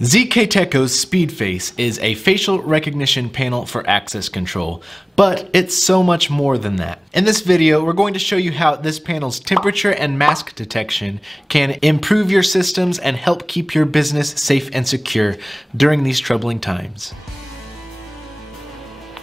ZKTeco's SpeedFace is a facial recognition panel for access control, but it's so much more than that. In this video, we're going to show you how this panel's temperature and mask detection can improve your systems and help keep your business safe and secure during these troubling times.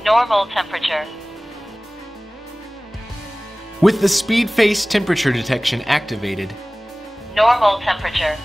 Normal temperature. With the SpeedFace temperature detection activated, Normal temperature.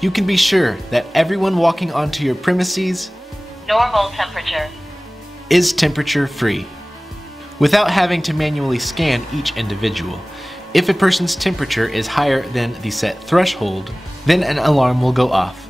You can be sure that everyone walking onto your premises Normal temperature. is temperature free without having to manually scan each individual. If a person's temperature is higher than the set threshold, then an alarm will go off.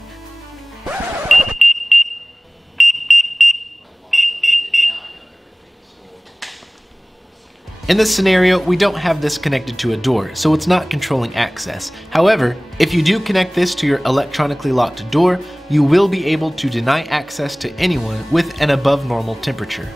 In this scenario, we don't have this connected to a door, so it's not controlling access. However, if you do connect this to your electronically locked door, you will be able to deny access to anyone with an above normal temperature.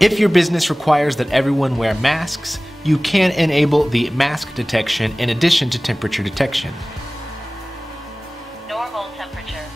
If your business requires that everyone wear masks, you can enable the mask detection in addition to temperature detection. Normal temperature.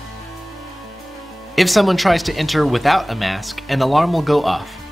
If someone tries to enter without a mask, an alarm will go off.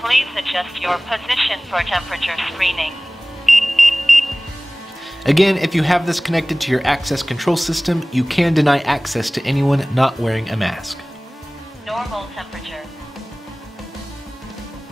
Please adjust your position for temperature screening. Again, if you have this connected to your access control system, you can deny access to anyone not wearing a mask. Normal temperature.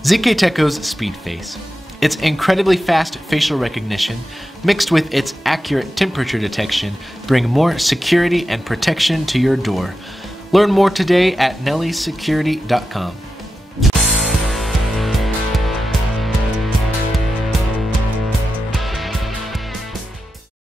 ZKTeco's SpeedFace. Its incredibly fast facial recognition, mixed with its accurate temperature detection, bring more security and protection to your door. Learn more today at nellysecurity.com.